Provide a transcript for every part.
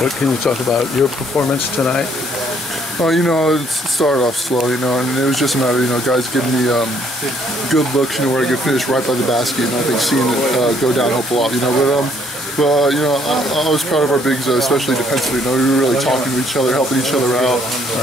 What can you talk about your performance tonight? Well, you know, it started off slow, you know, and it was just a matter of, you know, guys giving me um, good looks, you know, where I could finish right by the basket, and I think seeing it uh, go down helped a lot, you know, but, um, but uh, you know, I, I, was proud of our bigs, uh, especially defensively, you know, we were really talking to each other, helping each other out,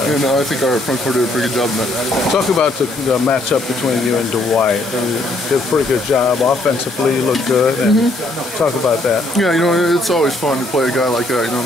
and uh, I think our front court did a pretty good job in that. Talk about the, the matchup between you and Dwight. You did a pretty good job offensively, you looked good, and mm-hmm. talk about that. Yeah, you know, it's always fun to play a guy like that, you know.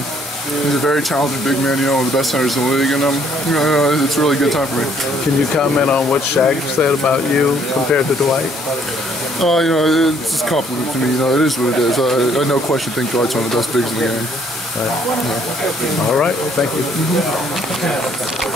He's a very talented big man, you know, one of the best centers in the league, and um, you know, it's a really good time for me. Can you comment on what Shaq said about you compared to Dwight? Uh, you know, it's a compliment to me. You know, it is what it is. I, I no question think Dwight's one of the best bigs in the game. Right. Yeah. All right. Thank you.